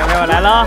表妹我来了。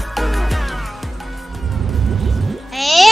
哎呀！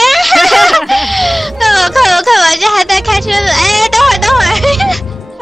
快吧快吧快吧，这还在开车子。哎，等会儿等会儿。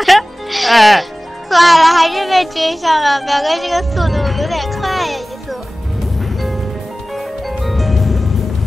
哎，坏了，还是被追上了。表哥这个速度有点快呀，移速。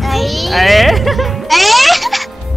哎哎哎！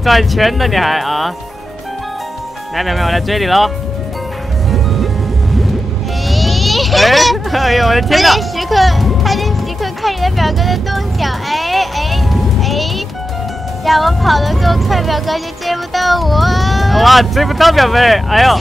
转圈呢你还啊？来，表妹我来追你喽。哎 哎呦我的天哪！他在时刻，他在时刻看表哥的动向。哎哎哎！让我跑得够快，表哥就追不到我。哇，追不到表妹！哎呦！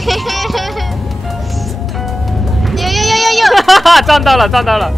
呦呦呦呦呦！哈哈，撞 到了，撞到了！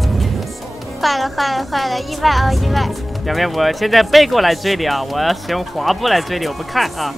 坏了坏了坏了！意外啊意外！表妹，我现在背过来追你啊！我要使用滑步来追你，我不看啊。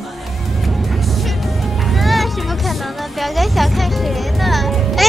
那是不可能的，表哥想看谁呢？哎！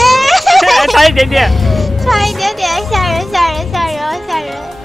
差一点点，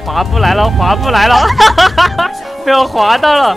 滑步来了，滑步来了，被我滑到了。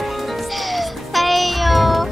哎呦！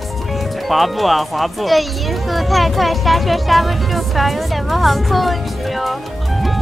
滑步啊，滑步！这移速太快，刹车刹不住，反而有点不好控制哦。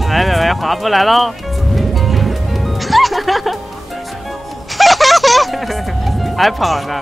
来，表妹，滑步来喽！还跑呢！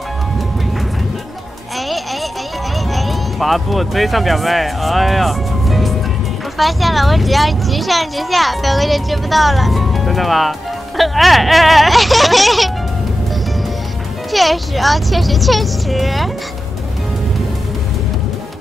哎哎哎哎哎！滑步追上表妹，哎呀！我发现了，我只要直上直下，表哥就追不到了。真的吗？哎 哎哎！确实啊，确实确实。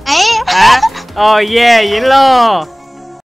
哎哎！哦耶，赢喽！